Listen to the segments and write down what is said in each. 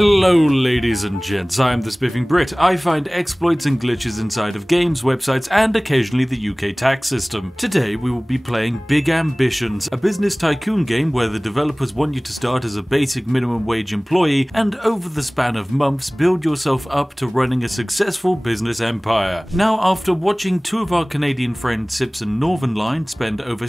Hello, ladies and gents. I am the Spiffing Brit. I find exploits and glitches inside of games, websites, and occasionally the UK tax system. Today, we will be playing Big Ambitions, a business tycoon game where the developers want you to start as a basic minimum wage employee and over the span of months build yourself up to running a successful business empire. Now, after watching two of our Canadian friends Sips and Northernlion spend over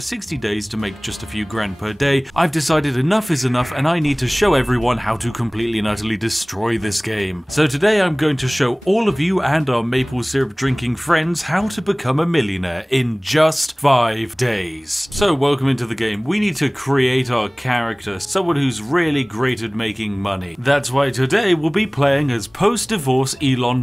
60 days to make just a few grand per day, I've decided enough is enough and I need to show everyone how to completely and utterly destroy this game. So today I'm going to show all of you and our maple syrup drinking friends how to become a millionaire in just five days. So welcome into the game. We need to create our character, someone who's really great at making money. That's why today we'll be playing as post-divorce Elon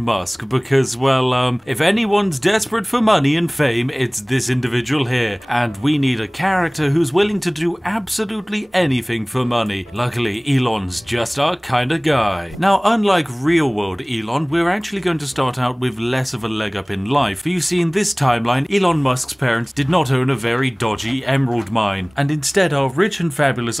Musk because, well, um, if anyone's desperate for money and fame, it's this individual here. And we need a character who's willing to do absolutely anything for money. Luckily, Elon's just our kind of guy guy. Now, unlike real world Elon, we're actually going to start out with less of a leg up in life. You see, in this timeline, Elon Musk's parents did not own a very dodgy emerald mine, and instead our rich and fabulous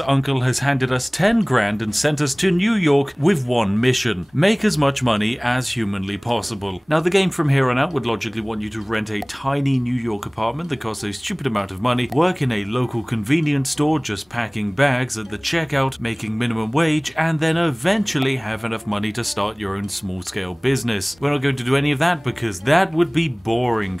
uncle has handed us 10 grand and sent us to New York with one mission. Make as much money as humanly possible. Now, the game from here on out would logically want you to rent a tiny New York apartment that costs a stupid amount of money, work in a local convenience store just packing bags at the checkout, making minimum wage, and then eventually have enough money to start your own small scale business. We're not going to do any of that because that would be boring.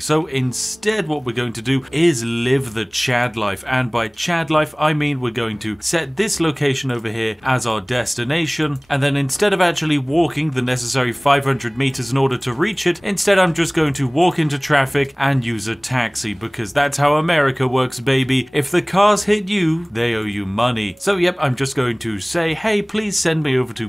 So instead what we're going to do is live the Chad life. And by Chad life, I mean we're going to set this location over here as our destination. And then instead of actually walking the necessary 500 meters in order to reach it, instead I'm just going to walk into traffic and use a taxi because that's how America works, baby. If the cars hit you, they owe you money. So yep, I'm just going to say, hey, please send me over to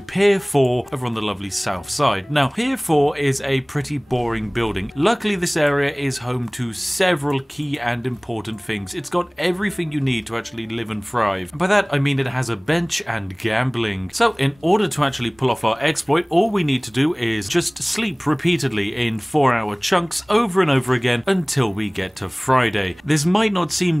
Pier Pier 4 over on the lovely south side. Now, Pier 4 is a pretty boring building. Luckily, this area is home to several key and important things. It's got everything you need to actually live and thrive. And by that, I mean it has a bench and gambling. So, in order to actually pull off our exploit, all we need to do is just sleep repeatedly in four hour chunks over and over again until we get to Friday. This might not seem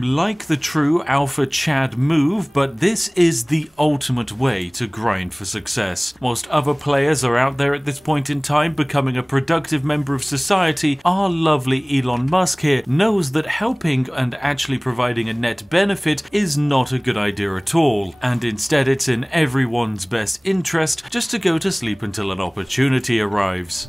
like the true Alpha Chad move, but this is the ultimate way to grind for success. Whilst other players are out there at this point in time becoming a productive member of society, our lovely Elon Musk here knows that helping and actually providing a net benefit is not a good idea at all, and instead it's in everyone's best interest just to go to sleep until an opportunity arrives.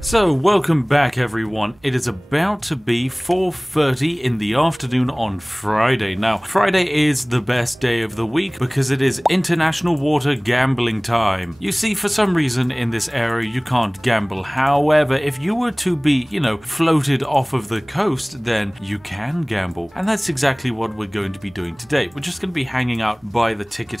So welcome back everyone, it is about to be 4.30 in the afternoon on Friday. Now Friday is the best day of the week because it is International Water Gambling Time. You see for some reason in this area you can't gamble. However, if you were to be, you know, floated off of the coast, then you can gamble. And that's exactly what we're going to be doing today. We're just going to be hanging out by the ticket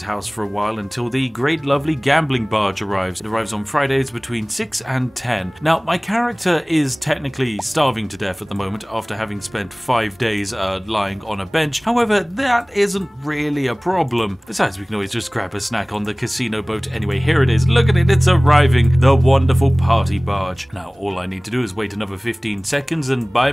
house for a while until the great lovely gambling barge arrives. It arrives on Fridays between 6 and 10. Now, my character is technically starving to death at the moment after having spent five days uh, lying on a bench. However, that isn't really a problem. Besides, we can always just grab a snack on the casino boat anyway. Here it is. Look at it it's arriving, the wonderful party barge. Now all I need to do is wait another 15 seconds and buy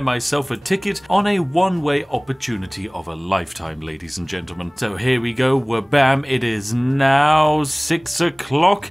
myself a ticket on a one-way opportunity of a lifetime, ladies and gentlemen. So here we go, we're bam, it is now 6 o'clock.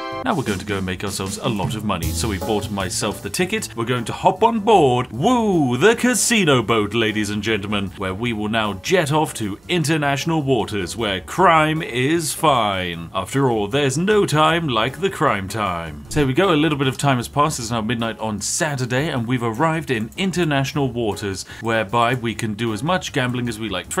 Now we're going to go and make ourselves a lot of money. So we bought myself the ticket. We're going to hop on board. Woo! The casino boat, ladies and gentlemen, where we will now jet off to international waters where crime is fine. After all, there's no time like the crime time. So we go, a little bit of time has passed. It's now midnight on Saturday and we've arrived in international waters whereby we can do as much gambling as we like. For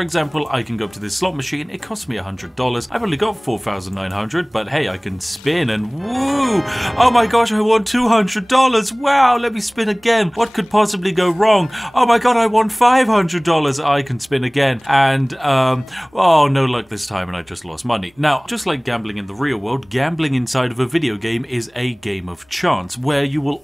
example, I can go up to this slot machine. It costs me $100. I've only got 4,900, but hey, I can spin and woo! Woo! Oh my gosh, I won $200. Wow, let me spin again. What could possibly go wrong? Oh my god, I won $500. I can spin again. And, um, oh, no luck this time and I just lost money. Now, just like gambling in the real world, gambling inside of a video game is a game of chance where you will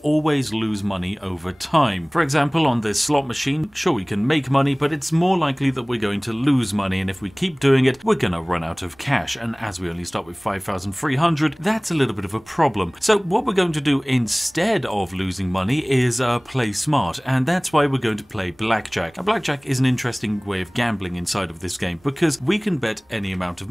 always lose money over time. For example, on this slot machine, sure, we can make money, but it's more likely that we're going to lose money. And if we keep doing it, we're going to run out of cash. And as we only start with 5,300, that's a little bit bit of a problem. So what we're going to do instead of losing money is uh, play smart, and that's why we're going to play blackjack. Now, blackjack is an interesting way of gambling inside of this game because we can bet any amount of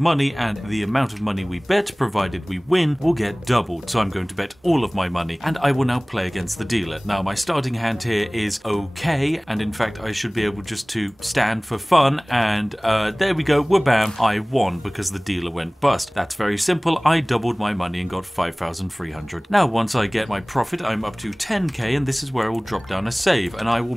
money, and the amount of money we bet, provided we win, will get doubled. So I'm going to bet all of my money, and I will now play against the dealer. Now, my starting hand here is okay, and in fact, I should be able just to stand for fun, and uh, there we go, bam, I won because the dealer went bust. That's very simple. I doubled my money and got 5,300. Now, once I get my profit, I'm up to 10k, and this is where I will drop down a save, and I will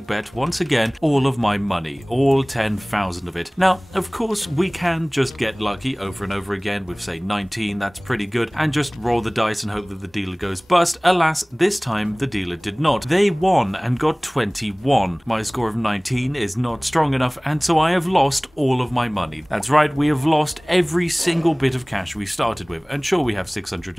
bet once again all of my money, all 10,000 of it. Now, of course, we can just get lucky over and over again with, say, 19, that's pretty good, and just roll the dice and hope that the dealer goes bust. Alas, this time the dealer did not. They won and got 21. My score of 19 is not strong enough, and so I have lost all of my money. That's right, we have lost every single bit of cash we started with, and sure, we have 600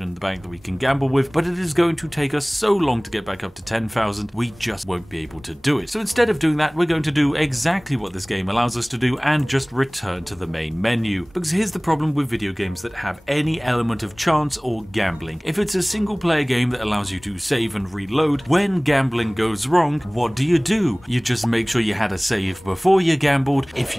in the bank that we can gamble with, but it is going to take us so long to get back up to 10,000, we just won't be able to do it. So instead of doing that, we're going to do exactly what this game allows us to do and just return to the main menu. Because here's the problem with video games that have any element of chance or gambling. If it's a single player game that allows you to save and reload, when gambling goes wrong, what do you do? You just make sure you had a save before you gambled. If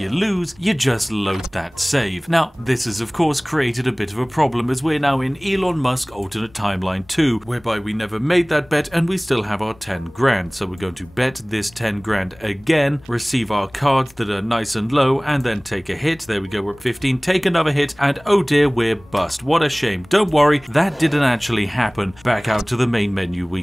you lose, you just load that save. Now, this has of course created a bit of a problem as we're now in Elon Musk alternate timeline 2, whereby we never made that bet and we still have our 10 grand. So we're going to bet this 10 grand again, receive our cards that are nice and low, and then take a hit. There we go, we're at 15, take another hit, and oh dear, we're bust. What a shame. Don't worry, that didn't actually happen. Back out to the main menu we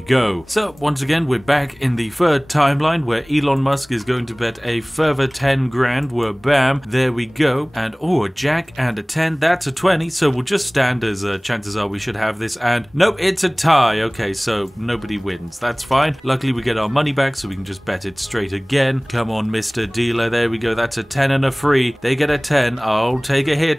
go. So once again, we're back in the third timeline where Elon Musk is going to bet a further 10 grand. We're bam, there we go. And oh, a jack and a 10, that's a 20. So we'll just stand as uh, chances are we should have this. And nope, it's a tie. Okay, so nobody wins. That's fine. Luckily, we get our money back so we can just bet it straight again. Come on, Mr. Dealer. There we go. That's a 10 and a free. They get a 10. I'll take a hit.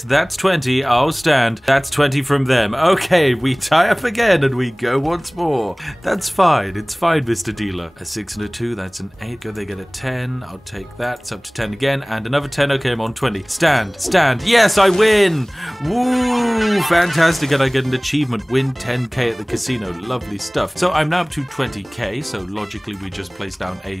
That's 20. I'll stand. That's 20 from them. Okay, we tie up again and we go once more. That's fine. It's fine, Mr. Dealer. A 6 and a 2. That's an 8. Go, they get a 10. I'll take that. It's up to 10 again. And another 10. Okay, I'm on 20. Stand. Stand. Yes, I win. Woo! Fantastic. And I get an achievement. Win 10k at the casino. Lovely stuff. So I'm now up to 20k. So logically, we just place down a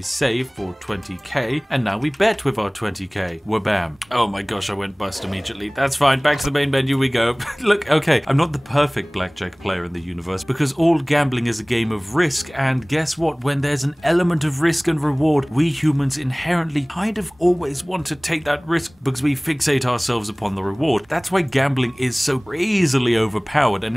save for 20k. And now we bet with our 20k. Wabam. Oh my gosh, I went bust immediately. That's fine. Back to the main menu we go. Look, okay, I'm not the perfect blackjack player in the universe because all gambling is a game of risk. And guess what? When there's an element of risk and reward, we humans inherently kind of always want to take that risk because we fixate ourselves upon the reward. That's why gambling is so easily overpowered, and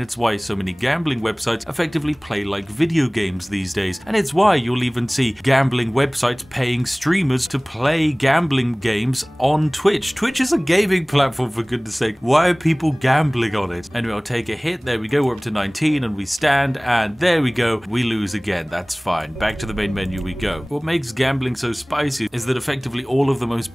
it's why so many gambling websites effectively play like video games these days. And it's why you'll even see gambling websites paying streamers to play gambling games on Twitch. Twitch is a gaming platform, for goodness sake. Why are people gambling on it? Anyway, I'll take a hit. There we go. We're up to 19, and we stand, and there we go. We lose again. That's fine. Back to the main menu we go. What makes gambling so spicy is that effectively all of the most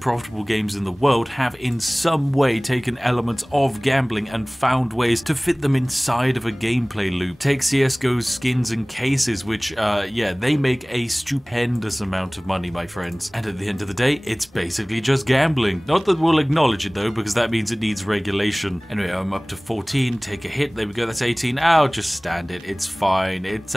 profitable games in the world have in some way taken elements of gambling and found ways to fit them inside of a gameplay loop. Take CSGO's skins and cases, which, uh, yeah, they make a stupendous amount of money, my friends. And at the end of the day, it's basically just gambling. Not that we'll acknowledge it though, because that means it needs regulation. Anyway, I'm up to 14, take a hit, there we go, that's 18. I'll just stand it, it's fine, it's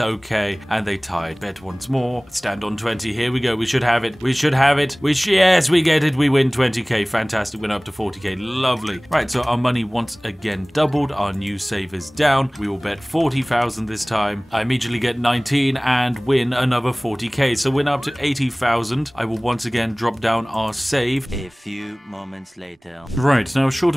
okay. And they tied. Bet once more, stand on 20, here we go, we should have it, we should have it, we yes, we get it, we win 20k, fantastic, went up to 40k, lovely. Right, so our money once again doubled, our new save is down, we will bet 40,000 this time. I immediately get 19 and win another 40k, so we're now up to 80,000. I will once again drop down our save. A few moments later. Right, now a short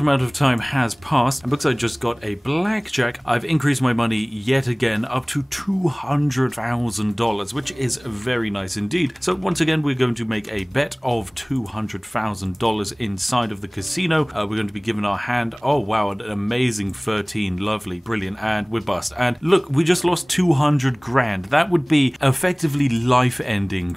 amount of time has passed, and because I just got a blackjack, I've increased my money yet again up to $200,000, which is very nice indeed. So once again, we're going to make a bet of $200,000 inside of the casino. Uh, we're going to be given our hand, oh wow, an amazing 13, lovely, brilliant, and we're bust. And look, we just lost 200 grand. That would be effectively life-ending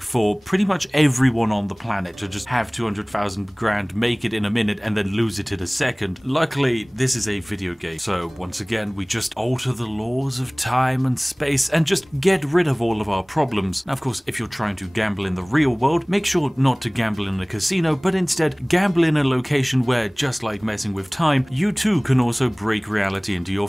for pretty much everyone on the planet to just have 200,000 grand, make it in a minute, and then lose it in a second. Luckily, this is a video game, so once again, we just alter the laws of time and space and just get rid of all of our problems. Now, of course, if you're trying to gamble in the real world, make sure not to gamble in a casino, but instead gamble in a location where, just like messing with time, you too can also break reality into your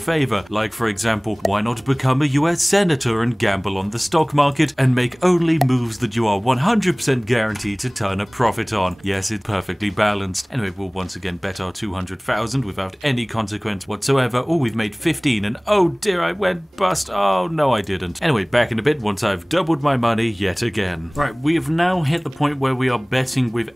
favor. Like, for example, example, why not become a US senator and gamble on the stock market and make only moves that you are 100% guaranteed to turn a profit on? Yes, it's perfectly balanced. Anyway, we'll once again bet our 200,000 without any consequence whatsoever. Oh, we've made 15 and oh dear, I went bust. Oh, no, I didn't. Anyway, back in a bit once I've doubled my money yet again. Right, we have now hit the point where we are betting with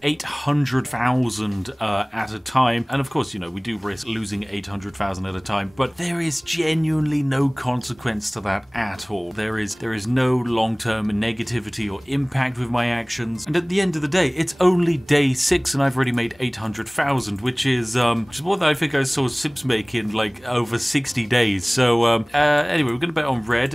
800,000 uh, at a time. And of course, you know, we do risk losing 800,000 at a time, but there is genuinely no consequence to that at all. There is there is no long-term negativity or impact with my actions. And at the end of the day, it's only day six and I've already made 800,000, which is um, which is more than I think I saw Sips make in like over 60 days. So um, uh, anyway, we're gonna bet on red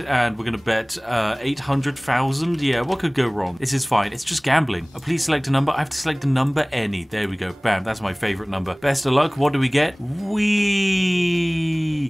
and we're gonna bet uh, 800,000. Yeah, what could go wrong? This is fine. It's just gambling. Uh, please select a number. I have to select a number any. There we go. Bam. That's my favorite number. Best of luck. What do we get? We.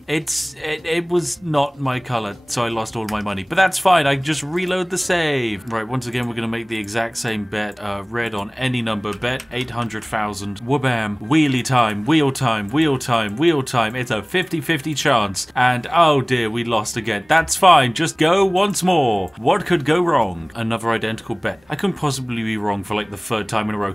It's it, it was not my color, so I lost all my money. But that's fine. I just reload the save. Right. Once again, we're gonna make the exact same bet. Uh, red on any number. Bet 800,000. Wabam. Wheelie time. Wheel time. Wheel time. Wheel time. It's a 50-50 chance. And oh dear, we lost again. That's fine. Just go once more. What could go wrong? Another identical bet. I couldn't possibly be wrong for like the third time in a row.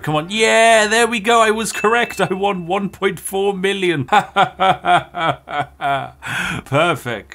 Come on. Yeah, there we go. I was correct. I won 1.4 million. Perfect.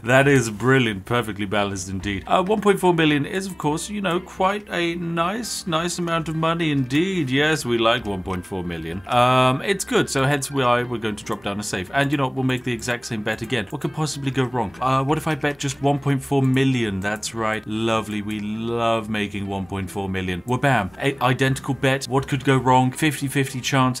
That is brilliant. Perfectly balanced indeed. Uh, 1.4 million is, of course, you know, quite a nice, nice amount of money indeed. Yes, we like 1.4 million. Um, it's good. So hence why we're going to drop down a safe. And you know, we'll make the exact same bet again. What could possibly go wrong? Uh, what if I bet just 1.4 million? That's right. Lovely. We love making 1.4 million. Wabam. A identical bet. What could go wrong? 50-50 chance.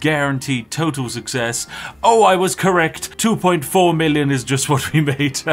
Guaranteed total success. Oh, I was correct. 2.4 million is just what we made.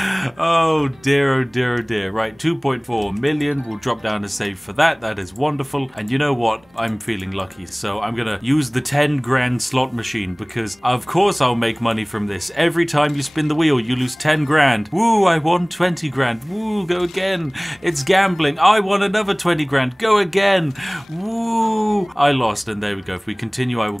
oh dear, oh dear, oh dear. Right, 2.4 million. We'll drop down a save for that. That is wonderful. And you know what? I'm feeling lucky. So I'm to use the 10 grand slot machine because of course I'll make money from this. Every time you spin the wheel, you lose 10 grand. Woo, I won 20 grand. Woo, go again. It's gambling. I won another 20 grand. Go again. Woo, I lost. And there we go. If we continue, I will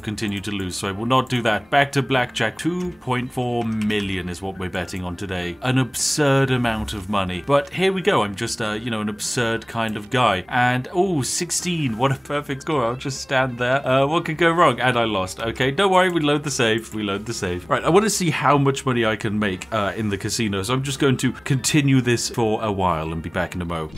continue to lose. So I will not do that. Back to blackjack. 2.4 million is what we're betting on today. An absurd amount of money. But here we go. I'm just, uh, you know, an absurd kind of guy. And, oh, 16. What a perfect score. I'll just stand there. Uh, what could go wrong? And I lost. Okay, don't worry. We load the save. We load the save. Right, I want to see how much money I can make uh, in the casino. So I'm just going to continue this for a while and be back in a mo.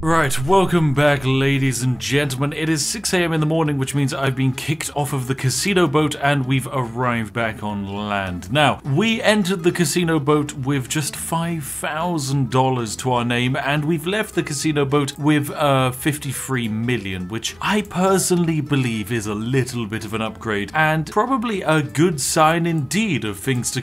Right, welcome back ladies and gentlemen. It is 6am in the morning, which means I've been kicked off of the casino boat and we've arrived back on land. Now, we entered the casino boat with just $5,000 to our name and we've left the casino boat with uh, 53 million, which I personally believe is a little bit of an upgrade and probably a good sign indeed of things to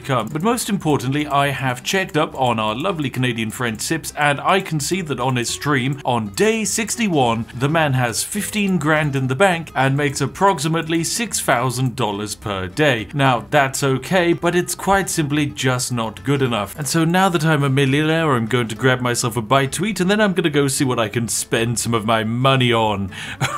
come. But most importantly, I have checked up on our lovely Canadian friend Sips and I can see that on his stream, on day 61, the man has 15 grand in the bank and makes approximately $6,000 per day. Now, that's okay, but it's quite simply just not good enough. And so now that I'm a millionaire, I'm going to grab myself a bite to eat and then I'm going to go see what I can spend some of my money on.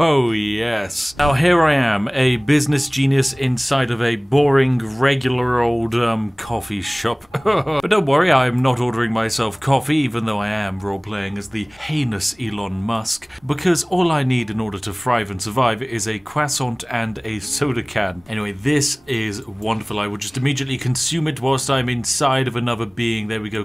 Oh, yes. Now, here I am, a business genius inside of a boring, regular old um, coffee shop. but don't worry, I'm not ordering myself coffee, even though I am role playing as the heinous Elon Musk, because all I need in order to thrive and survive is a croissant and a soda can. Anyway, this is wonderful. I will just immediately consume it whilst I'm inside of another being. There we go,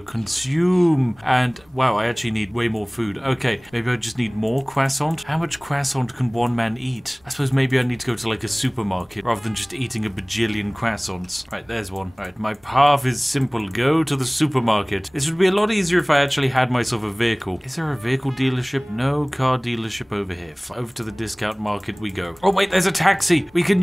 consume. And wow, I actually need way more food. Okay, maybe I just need more croissant. How much croissant can one man eat? I suppose maybe I need to go to like a supermarket rather than just eating a bajillion croissants. Right, there's one. Right, my path is simple. Go to the supermarket. This would be a lot easier if I actually had myself a vehicle. Is there a vehicle dealership? No car dealership over here. Over to the discount market we go. Oh wait, there's a taxi. We can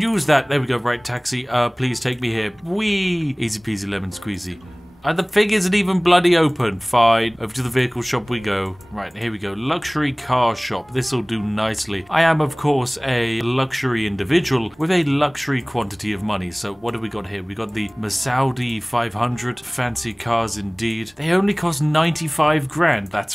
use that. There we go. Right, taxi. Uh, please take me here. Wee. Easy peasy lemon squeezy. And the thing isn't even bloody open. Fine. Over to the vehicle shop we go. Right, here we go. Luxury car shop. This'll do nicely. I am, of course, a luxury individual with a luxury quantity of money. So what have we got here? We got the Masaudi 500. Fancy cars indeed. They only cost 95 grand. That's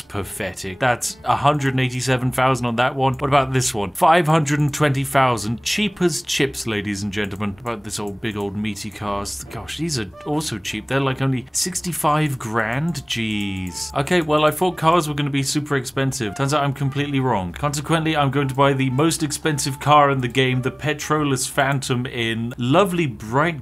pathetic. That's 187,000 on that one. What about this one? 520,000. Cheap as chips, ladies and gentlemen. What about this old big old meaty cars? Gosh, these are also cheap. They're like only 65 grand. Jeez. Okay, well, I thought cars were going to be super expensive. Turns out I'm completely wrong. Consequently, I'm going to buy the most expensive car in the game, the Petrolus Phantom in lovely bright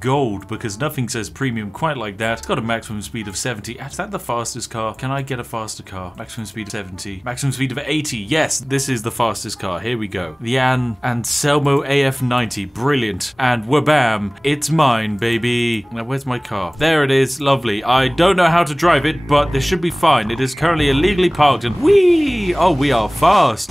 gold, because nothing says premium quite like that. It's got a maximum speed of 70. Is that the fastest car? Can I get a faster car? Maximum speed of 70. Maximum speed of 80. Yes, this is the fastest car. Here we go. The An Anselmo AF90. Brilliant. And wabam, it's mine, baby. Now, where's my car? There it is. Lovely. I don't know how to drive it, but this should be fine. It is currently illegally parked and whee! Oh, we are fast.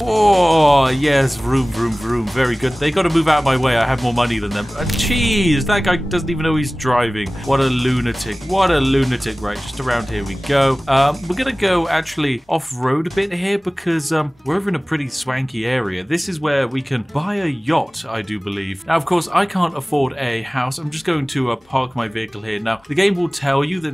Oh, yes. Vroom, vroom, vroom. Very good. They got to move out of my way. I have more money than them. Uh, Jeez, that guy doesn't even know he's driving. What a lunatic. What a lunatic. Right, just around here we go. Um, we're going to go actually off-road a bit here because um, we're over in a pretty swanky area. This is where we can buy a yacht, I do believe. Now, of course, I can't afford a house. I'm just going to uh, park my vehicle here. Now, the game will tell you that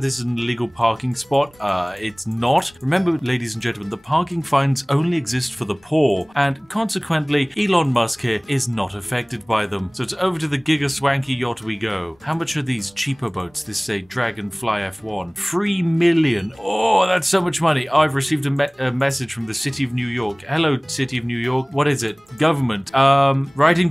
this is an illegal parking spot. Uh, it's not. Remember, ladies and gentlemen, the parking fines only exist for the poor, and consequently, Elon Musk here is not affected by them. So it's over to the Giga Swanky yacht we go. How much are these cheaper boats? This say Dragonfly F1. Three million. Oh, that's so much money. I've received a, me a message from the City of New York. Hello, City of New York. What is it? Government. Um, writing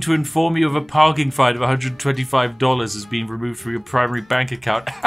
to inform you of a parking fine of $125 has been removed from your primary bank account.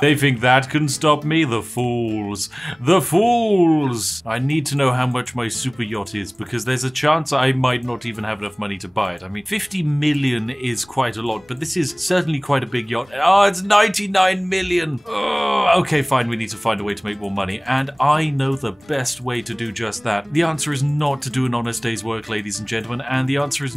they think that can stop me? The fools. The fools! I need to know how much my super yacht is because there's a chance I might not even have enough money to buy it. I mean, 50 million is quite a lot, but this is certainly quite a big yacht. Oh, it's 99 million! Oh, okay, fine, we need to find a way to make more money, and I know the best way to do just that. The answer is not to do an honest day's work, ladies and gentlemen, and the answer is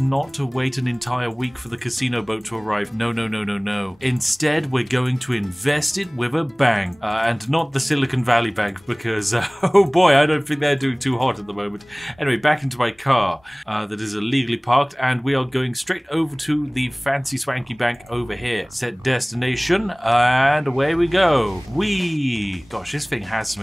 not to wait an entire week for the casino boat to arrive. No, no, no, no, no. Instead, we're going to invest it with a bang, uh, and not the Silicon Valley Bank because, uh, oh boy, I don't think they're doing too hot at the moment. Anyway, back into my car uh, that is illegally parked, and we are going straight over to the fancy swanky bank over here. Set destination, and away we go. Whee! Gosh, this thing has some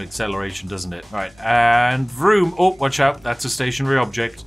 acceleration, doesn't it? Right, and vroom. Oh, watch out, that's a stationary object.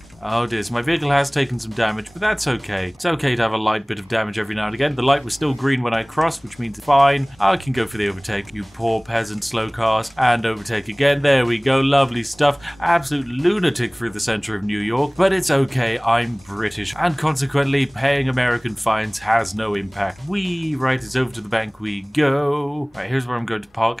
Oh dear, so my vehicle has taken some damage, but that's okay. It's okay to have a light bit of damage every now and again. The light was still green when I crossed, which means fine. I can go for the overtake, you poor peasant slow cars. And overtake again. There we go. Lovely stuff. Absolute lunatic through the center of New York, but it's okay. I'm British, and consequently, paying American fines has no impact. We right, it's over to the bank we go. Right, here's where I'm going to park.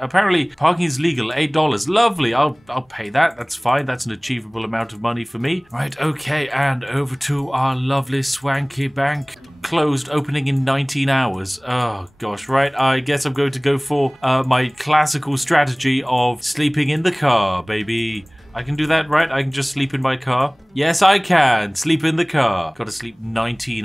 Apparently, parking is legal. $8. Lovely. I'll, I'll pay that. That's fine. That's an achievable amount of money for me. Right, Okay, and over to our lovely swanky bank. Closed, opening in 19 hours. Oh gosh, right. I guess I'm going to go for uh, my classical strategy of sleeping in the car, baby. I can do that, right? I can just sleep in my car. Yes, I can. Sleep in the car. Got to sleep 19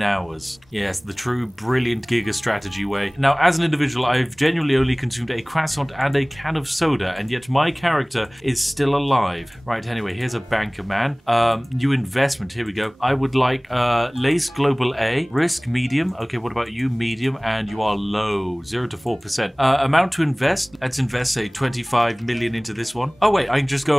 hours. Yes, the true brilliant Giga strategy way. Now, as an individual, I've genuinely only consumed a croissant and a can of soda, and yet my character is still alive. Right, anyway, here's a banker man. Um, new investment. Here we go. I would like uh, Lace Global A. Risk medium. Okay, what about you? Medium, and you are low. 0 to 4%. Uh, amount to invest. Let's invest, say, 25 million into this one. Oh, wait, I can just go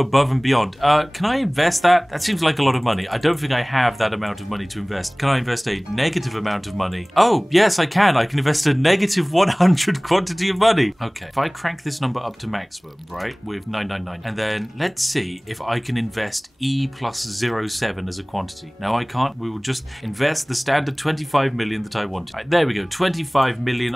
above and beyond. Uh, can I invest that? That seems like a lot of money. I don't think I have that amount of money to invest. Can I invest a negative amount of money? Oh, yes, I can. I can invest a negative 100 quantity of money. Okay, if I crank this number up to maximum, right, with 999, and then let's see if I can invest E plus 07 as a quantity. Now I can't. We will just invest the standard 25 million that I wanted. Right, there we go. 25 million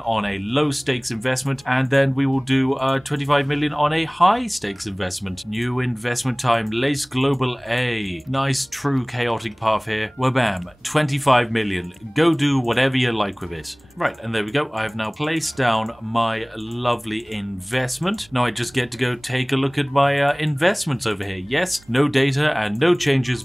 on a low stakes investment, and then we will do uh, 25 million on a high stakes investment. New investment type time, Lace Global A. Nice, true, chaotic path here. Wabam, 25 million. Go do whatever you like with it. Right, and there we go. I have now placed down my lovely investment. Now I just get to go take a look at my uh, investments over here. Yes, no data and no changes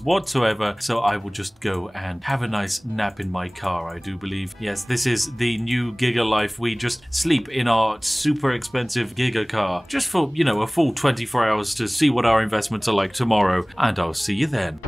whatsoever. So I will just go and have a nice nap in my car, I do believe. Yes, this is the new Giga life. We just sleep in our super expensive Giga car just for, you know, a full 24 hours to see what our investments are like tomorrow. And I'll see you then.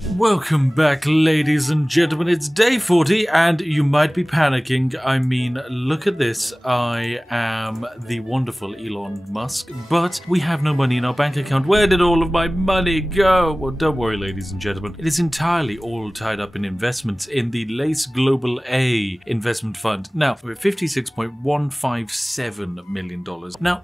Welcome back, ladies and gentlemen. It's day 40, and you might be panicking. I mean, look at this. I am the wonderful Elon Musk, but we have no money in our bank account. Where did all of my money go? Well, don't worry, ladies and gentlemen. It is entirely all tied up in investments in the Lace Global A investment fund. Now, we're at $56.157 million. Now,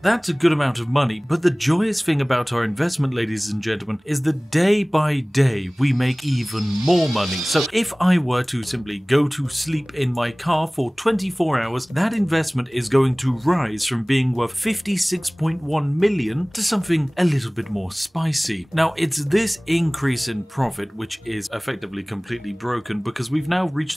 that's a good amount of money, but the joyous thing about our investment, ladies and gentlemen, is that day by day we make even more money. So if I were to simply go to sleep in my car for 24 hours, that investment is going to rise from being worth 56.1 million to something a little bit more spicy. Now it's this increase in profit which is effectively completely broken because we've now reached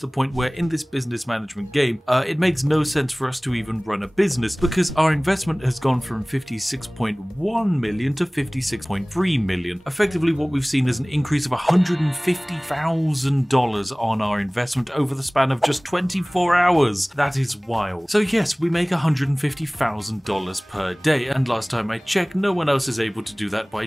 the point where in this business management game, uh, it makes no sense for us to even run a business because our investment has gone from 56.1 million to 56.3 million. Effectively what we've seen is an increase of 100 $150,000 on our investment over the span of just 24 hours. That is wild. So yes, we make $150,000 per day, and last time I checked, no one else is able to do that by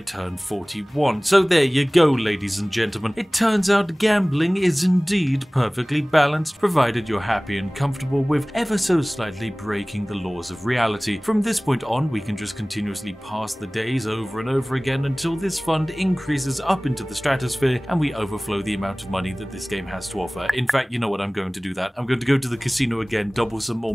turn 41. So there you go, ladies and gentlemen. It turns out gambling is indeed perfectly balanced, provided you're happy and comfortable with ever so slightly breaking the laws of reality. From this point on, we can just continuously pass the days over and over again until this fund increases up into the stratosphere and we overflow the amount of money that this game has to offer. In fact, you know what, I'm going to do that. I'm going to go to the casino again, double some more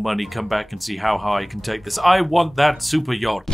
money, come back and see how high I can take this. I want that super yacht.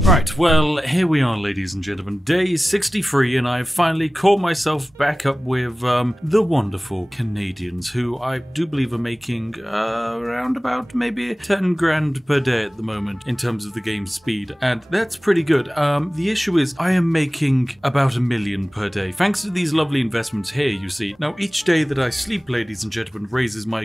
Right, well, here we are, ladies and gentlemen. Day 63, and I've finally caught myself back up with um, the wonderful Canadians, who I do believe are making uh, around about maybe 10 grand per day at the moment in terms of the game's speed, and that's pretty good. Um, the issue is, I am making about a million per day, thanks to these lovely investments here, you see. Now, each day that I sleep, ladies and gentlemen, raises my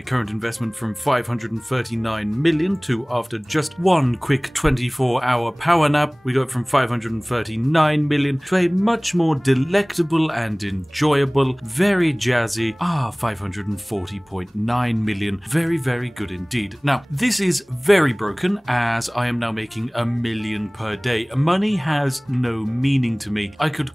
current investment from 539 million to, after just one quick 24 hour power nap, we go from 539 million to a much more delectable and enjoyable, very jazzy, ah, 540.9 million. Very, very good indeed. Now, this is very broken as I am now making a million per day. Money has no meaning to me. I could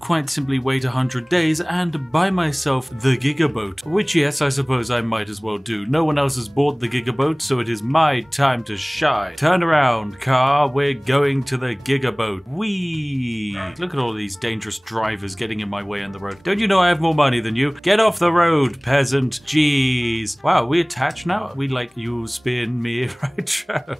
quite simply wait 100 days and buy myself the Gigaboat, which yes, I suppose I might as well do. No one else has bought the Gigaboat, so it is my time to shine. Turn around, car, we're going to the Gigaboat boat. Whee! Look at all these dangerous drivers getting in my way on the road. Don't you know I have more money than you? Get off the road, peasant. Jeez. Wow, we attached now? We like, you spin me right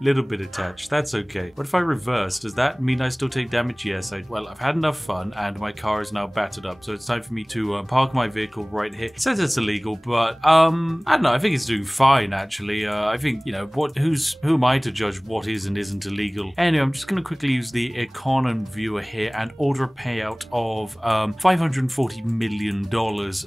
Little bit attached. That's okay. What if I reverse? Does that mean I still take damage? Yes. I, well, I've had enough fun and my car is now battered up. So it's time for me to uh, park my vehicle right here. It says it's illegal, but um, I don't know. I think it's doing fine, actually. Uh, I think, you know, what? who's who am I to judge what is and isn't illegal? Anyway, I'm just going to quickly use the economy viewer here and order a payout of um, $540 million.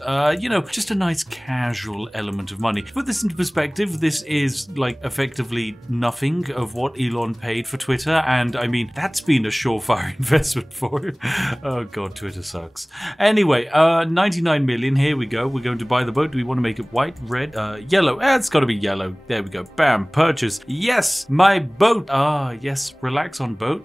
Uh, you know, just a nice casual element of money. To put this into perspective, this is like effectively nothing of what Elon paid for Twitter. And I mean, that's been a surefire investment for him. oh God, Twitter sucks. Anyway, uh, 99 million. Here we go. We're going to buy the boat. Do we want to make it white, red, uh, yellow? Eh, it's got to be yellow. There we go. Bam. Purchase. Yes, my boat. Ah, yes. Relax on boat boat?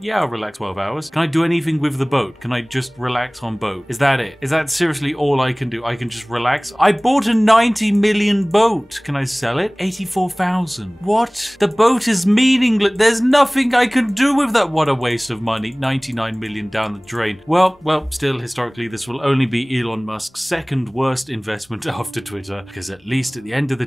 Yeah, I'll relax 12 hours. Can I do anything with the boat? Can I just relax on boat? Is that it? Is that seriously all I can do? I can just relax? I bought a 90 million boat. Can I sell it? 84,000. What? The boat is meaningless. There's nothing I can do with that. What a waste of money. 99 million down the drain. Well, well, still historically this will only be Elon Musk's second worst investment after Twitter because at least at the end of the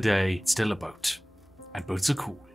day, it's still a boat. And boats are cool.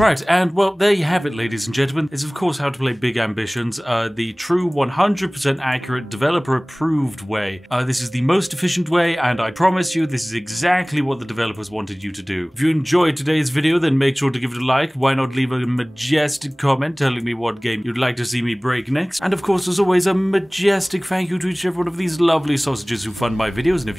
Right, and well, there you have it, ladies and gentlemen. It's of course how to play Big Ambitions, uh, the true 100% accurate developer approved way. Uh, this is the most efficient way, and I promise you, this is exactly what the developers wanted you to do. If you enjoyed today's video, then make sure to give it a like. Why not leave a majestic comment telling me what game you'd like to see me break next? And of course, as always, a majestic thank you to each and every one of these lovely sausages who fund my videos. And if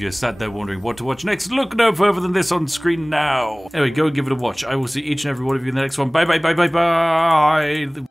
you're sat there wondering what to watch next, look no further than this on screen now. Anyway, go give it a watch. I will see each and every one of you in the next one. Bye bye bye bye bye.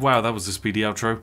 Wow, that was a speedy outro.